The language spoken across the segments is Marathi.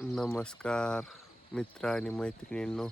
नमस्कार मित्र आणि मैत्रिणींनो.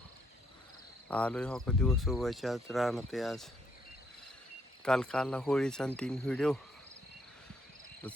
आलोय हो का दिवस उगायचे आज राहणार आहे आज. काल कालला होळीचा आणि तीन व्हिडिओ.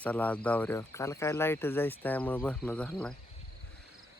चला आज दावऱ्या काल काय लाइट जायचं त्यामुळे भरणं झालं नाही.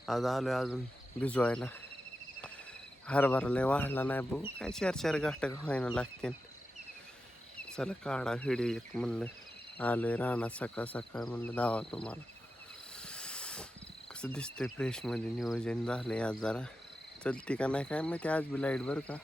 आज आलो आहे अजून भिजवायला. हरभरा लय वाढला नाही बघू काय चार चार गाठ व्हायला लागतील. चला काढा व्हिडिओ एक म्हणलं. आलोय राहणार सकाळ सकाळ म्हणलं दावा तुम्हाला. कसं दिसतंय फ्रेशमध्ये नियोजन झालंय आज जरा. चलती का नाही काय माहिती आज बी लाइट बरं का.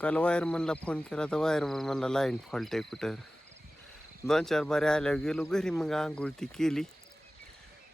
काल वायरमनला फोन केला तर वायरमन म्हणला लाईन फॉल्ट आहे कुठं? दोन चार बारे आल्यावर गेलो घरी मग आंघोळ ती केली.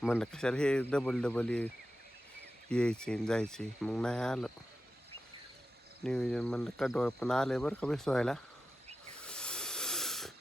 म्हणलं कशाला हे डबल डबल ये यायचे आणि जायचे. मग नाही आलं. नियोजन म्हणलं कडवाळ पण आलंय बरं का भिजवायला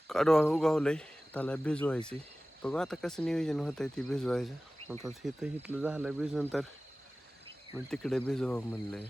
कडवाळ उगावलंय त्याला भिजवायची बघू आता कसं नियोजन होतंय ती भिजवायचं. आता इथं इथलं झालं भिजून तर मग तिकडे भिजवा म्हणलंय.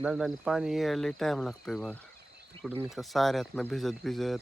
दंडाने पाणी यायला टाईम लागतोय बघा. तिकडून इथं साऱ्यातनं भिजत भिजत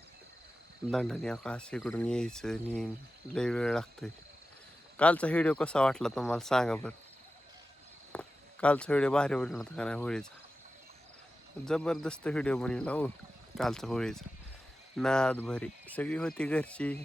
दंडाने असं इकडून यायचं आणि लय वेळ लागतोय. कालचा व्हिडिओ कसा वाटला तुम्हाला सांगा बरं. कालचा व्हिडिओ भारी बनला होता का नाही होळीचा? जबरदस्त व्हिडिओ बनवला हो कालचा होळीचा. नाद भरी सगळी होती घरची.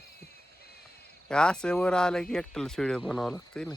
असं वर आलं की एकट्याला व्हिडिओ बनावं लागतंय ना.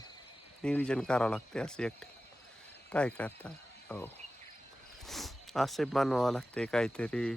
नियोजन करावं लागतंय असं एकटे. काय करता? हो. असे बनवावं लागते काहीतरी.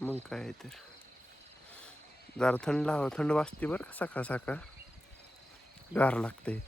मग काय तर. जरा थंड लावा थंड वाजते बरं का सकाळ सकाळ. गार लागते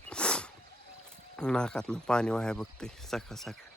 नाकातनं पाणी वाया बघते सकाळ सकाळ.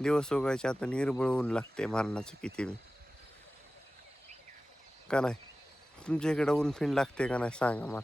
दिवस उगायचे आता निर्बळ ऊन लागते मरणाचं किती मी का नाही? तुमच्या इकडं ऊन फिन लागते का नाही सांगा मला.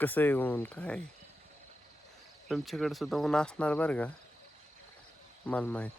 कसं आहे ऊन काय? तुमच्याकडं सुद्धा ऊन असणार बरं का? मला माहीत.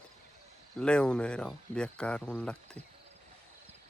लय ऊन आहे राव बेकार ऊन लागते.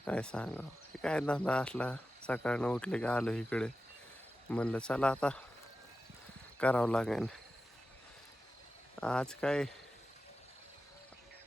काय सांगा हे काय धंदा असला? सकाळनं उठले की आलो इकडे. म्हणलं चला आता करावं लागेल. आज काय?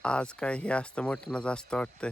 आज काय हे असतं मटणच असतं वाटतंय.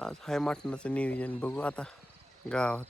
आज हाय मटणाचं नियोजन बघू आता. गावात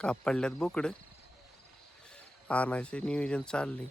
का पडल्यात बोकडं. आणायचं नियोजन चाललंय.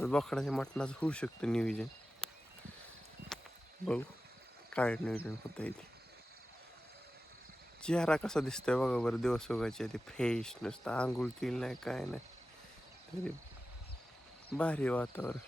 आज बोकडाच्या मटणाचं होऊ शकतं नियोजन. बघू काय नियोजन होतं इथे चेहरा कसा दिसतोय बघा बरं दिवस उगायचे ते फ्रेश नसतं आंघोळ केली नाही काय नाही. तरी भारी वातावरण.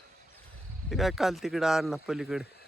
ते काय काल तिकडं आणा पलीकडे.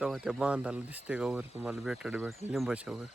तेव्हा त्या बांधाला दिसते का वर? तुम्हाला भेटड भेट लिंबाच्या वर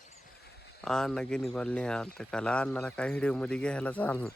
अण्णा गिनीकॉल नाही आलं तर काल. अण्णाला काय व्हिडिओमध्ये घ्यायलाच आलं नाही.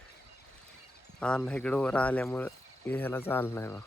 अण्णा इकडं वर आल्यामुळं घ्यायलाच आलं नाही बा.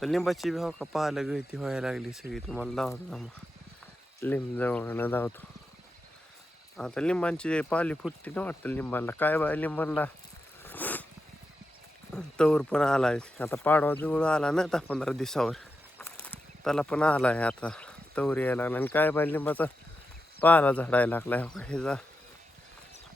तर लिंबाची बी हो का पाहायला गळती व्हायला लागली सगळी. तुम्हाला धावतो ना मग लिंब जवळ धावतो आता लिंबांची पाली फुटते ना वाटतं लिंबाला काय बाय लिंबांना? तवर पण आला आता पाडवा जवळ आला ना दहा पंधरा दिवसावर. त्याला पण आला आहे आता. तवर यायला लागला आणि काय पाहिजे लिंबाचा पाला झाडायला लागला आहे हो का? ह्याचा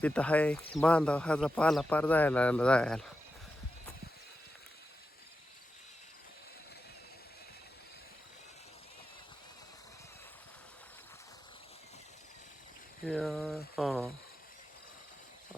तिथं हाय बांधा ह्याचा पाला पार जायला लागला जायला.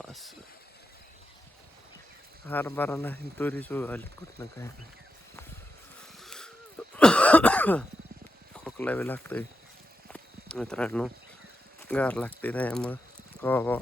असं. हरभरा नाही तुरीच उगाली कुठनं काय. नाही खोकला बी लागतंय. मित्रांनो गार लागते त्यामुळं. हो हो.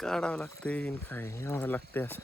काढावं लागते काय यावं लागते असं.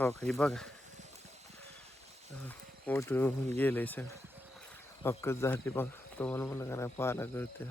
हो काही बघा. उठून गेले सगळं. हक्कच झाली बघा. तुम्हाला म्हणलं का नाही पाहायला गळते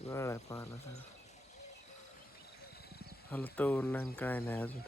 गळाय पाहायला सगळं. हल तवर नाही काय नाही अजून.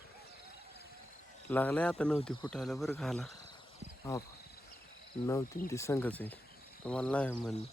लागलाय आता नव्हती फुटायला बरं घाला हा नऊ तीन ते संघच आहे. तुम्हाला नाही म्हणलं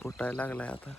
फुटायला लागलाय आता.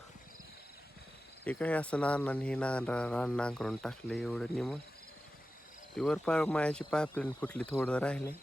हे काय असं नानाने हे नान नांगरून टाकले एवढं निम ती वर पाय मायाची पाईपलाईन फुटली थोडं राहिले.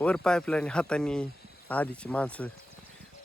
वर पाईपलाईन हाताने आधीची माणसं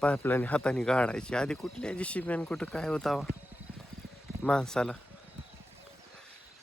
पाईपलाईन हाताने गाडायची. आधी कुठल्या जी कुठं काय होता माणसाला.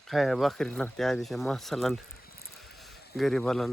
खाया भाकरी नव्हती आधीच्या माणसाला. न गरिबाला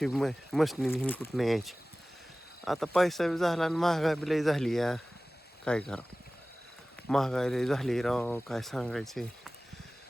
ही म मशनीने हिंकूट नाही यायची. आता पैसा बी झाला आणि महागाई बी लई झाली या. काय करा महागाई लई झाली राव काय सांगायचे?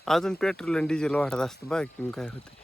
अजून पेट्रोल आणि डिझेल वाढत असतं बाकी काय होते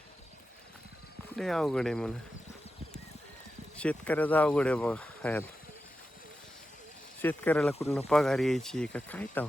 लय अवघड आहे म्हणा. शेतकऱ्याचा अवघड आहे बघा ह्यात. शेतकऱ्याला कुठनं पगार यायची का काय ताव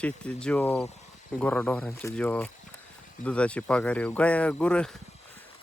शेती जो गुराढोरांचे जो दुधाची पगार येऊ गाया गुरं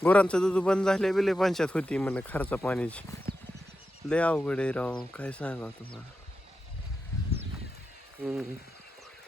गुरांचं दूध बंद झाले बिले पंचायत होती म्हणे खर्च पाण्याची लय अवघड आहे राव काय सांगा तुम्हाला?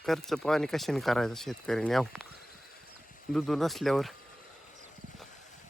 खर्च पाणी कशाने करायचं शेतकऱ्याने? आहो दूध नसल्यावर.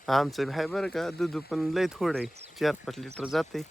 आमचं भाय आहे बरं का दूध पण लय थोडं आहे. चार पाच लिटर जाते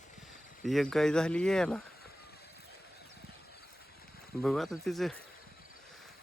एक गाय झाली यायला. बघू आता तिचं.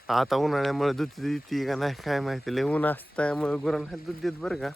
आता उन्हाळ्यामुळे दूध देते का नाही काय माहिती लय ऊन असतं त्यामुळे गुरांना दूध देत बरं का.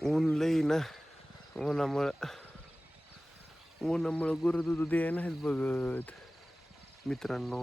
ऊन लई ना. उन्हामुळं उन्हामुळं गुरं दूध द्याय नाहीत बघत. मित्रांनो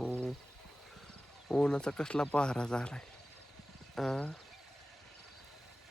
उन्हाचा कसला पहारा झालाय.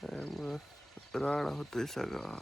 त्यामुळं राडा होतोय सगळा.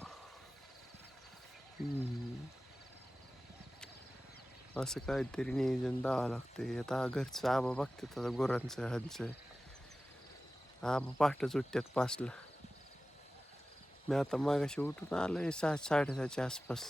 असं काहीतरी नियोजन द्यावं लागतंय. आता घरचं आबा बघतात आता गुरांचं ह्यांचं. आबा पहाटच सुटतात पाचला मी आता मागाशी उठून आलोय सात साडेसहाच्या आसपास.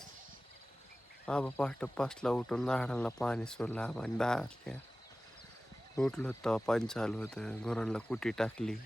आबा पहाट पाचला उठून झाडांना पाणी सोडलं आबाने दहा उठलो तेव्हा पाणी चालू होतं गुरांना कुटी टाकली.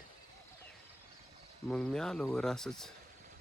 मग मी आलो वर असंच.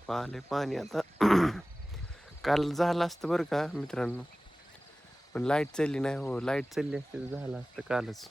पाहिले पाणी आता. काल झालं असतं बरं का मित्रांनो. पण लाइट चालली नाही हो लाइट चालली असते तर झालं असतं कालच.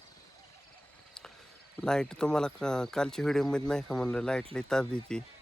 लाइट तुम्हाला का कालच्या व्हिडिओमध्ये नाही का म्हणलं लाइट लई ताप देते.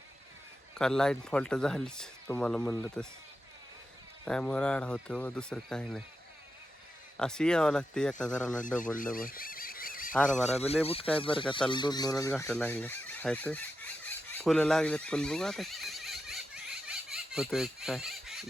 का लाइट फॉल्ट झालीच तुम्हाला म्हणलं तसं. त्यामुळे राडा होतो हो, दुसरं काही नाही. असं यावं लागते एका जरांना डबल डबल हरभरा बी लय काय बरं का त्याला दोन दोनच घाटं लागले. आहे तर. फुलं लागलेत पण बघू आता. होतंय काय?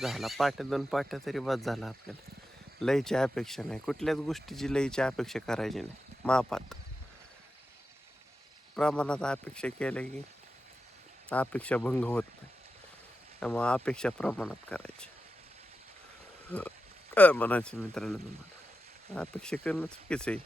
झाला पाट्या दोन पाट्या तरी बाद झाला आपल्याला. लईची अपेक्षा नाही. कुठल्याच गोष्टीची लईची अपेक्षा करायची नाही. मापात. प्रमाणात अपेक्षा केल्या की अपेक्षा भंग होत नाही. त्यामुळे अपेक्षा प्रमाणात करायची. काय म्हणायचं मित्रांनो तुम्हाला? अपेक्षा करणं चुकीचं आहे.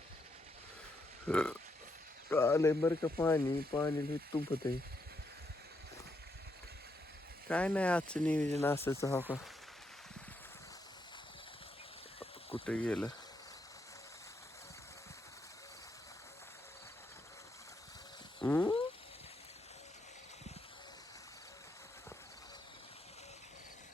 आलंय बरं का पाणी? पाणी लई तुंबत आहे. काय नाही आजचं नियोजन असायचं हो का? कुठे गेलं?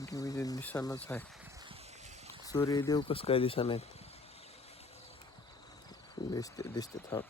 काय नियोजन दिसानच आहे. सूर्यदेव कसं काय दिसा नाहीत दिसते दिसते हा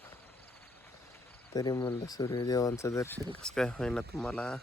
तरी म्हणलं सूर्यदेवांचं दर्शन कसं काय होईना तुम्हाला?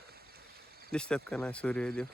दिसतात का नाही सूर्यदेव?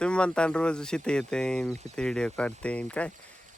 तुम्ही म्हणता रोज शिथे येते किती व्हिडिओ काढते काय?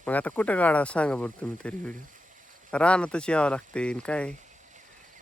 मग आता कुठं काढा सांगा बरं तुम्ही तरी व्हिडिओ रानातच यावं लागते काय?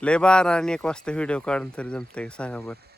लय बारा आणि एक वाजता व्हिडिओ काढून तरी जमतंय सांगा बरं.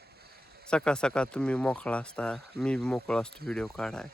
सकाळ सकाळ तुम्ही मोकळा असता मी बी मोकळा असतो व्हिडिओ काढाय.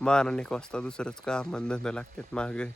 बारा एक वाजता दुसरंच काम आणि धंदा लागतात मागे.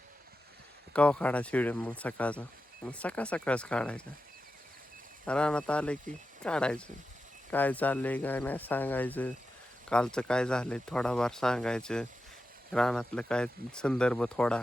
कवा काढायचं व्हिडिओ? मग सकाळचा. मग सकाळ सकाळच काढायचा. रानात आलं की काढायचं. काय चाललंय काय नाही सांगायचं. कालचं काय झालंय थोडाफार सांगायचं. रानातलं काय संदर्भ थोडा.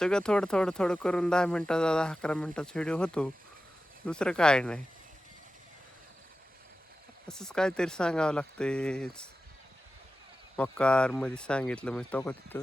सगळं थोडं थोडं थोडं करून दहा मिनटाचा दहा अकरा मिनटाचा व्हिडिओ होतो. दुसरं काय नाही. असंच काहीतरी सांगावं लागतंयच कारमध्ये सांगितलं म्हणजे तो का तिथं?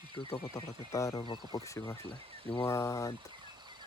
कुठं तो का तो का तार बघा पक्षी बसला. निवांत.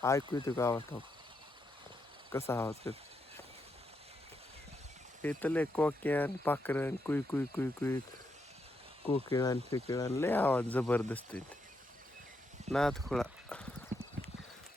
ऐकू येतो गावात तो. कसा आवाज करतो हे तर लय कोक्यान पाखरन कुई कुई कुई कुई. कोकिळान फिकिळान लय आवाज जबरदस्त आहे. नाथ खुळा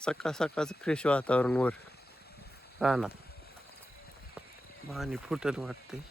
सकाळ सकाळचं फ्रेश वातावरण वर राहणार. पाणी फुटत वाटते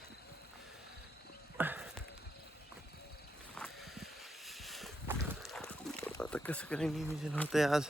आता कसं काय नियोजन होतंय आज?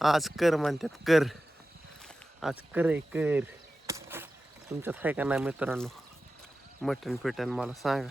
आज कर म्हणतात कर. आज कर आहे कर. तुमच्यात आहे का नाही मित्रांनो? मटन पिटन मला सांगा.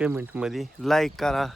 कमेंटमध्ये लाईक करा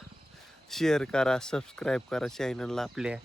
शेअर करा सबस्क्राईब करा चॅनलला आपल्या.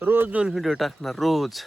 रोज दोन व्हिडिओ टाकणार रोज.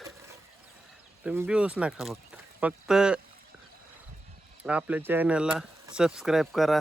तुम्ही बिऊच नका फक्त फक्त आपल्या चॅनलला सबस्क्राईब करा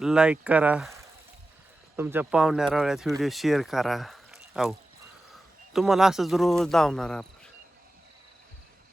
लाईक करा तुमच्या पाहुण्या रावळ्यात व्हिडिओ शेअर करा. आहो तुम्हाला असंच रोज धावणार आपण.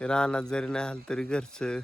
रानात जरी नाही आलं तरी घरचं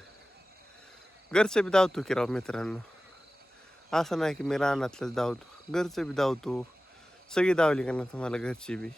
घरचं बी धावतो की राव मित्रांनो. असं नाही की मी रानातलंच धावतो घरचं बी धावतो. सगळी धावली का ना तुम्हाला घरची बी?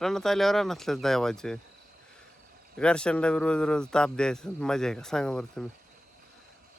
रानात आल्यावर रानातलंच धावायचं. घरच्यांना रोज रोज ताप द्यायचं. मजा आहे का? सांगा बरं तुम्ही.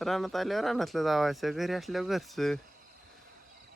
रानात आल्यावर रानातलं जावायचं घरी असल्यावर घरचं.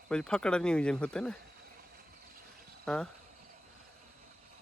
म्हणजे फकडा नियोजन होतं ना. हां?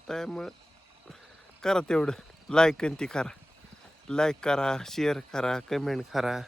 त्यामुळं करा तेवढं. लाईक आणि ती करा. लाईक करा शेअर करा कमेंट करा.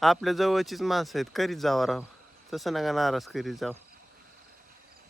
आपल्या जवळचीच माणसं आहेत. करीत जावा राव. तसं नका नाराज करीत जाव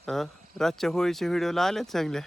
हां? रातच्या होळीच्या व्हिडिओला आल्याच चांगल्या.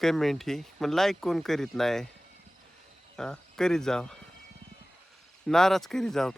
कमेंट ही. पण लाईक कोण करीत नाही? हां करीत जाव. नाराज करीत जाव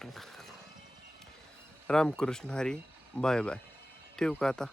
रामकृष्ण हरी बाय बाय ठेवू का आता?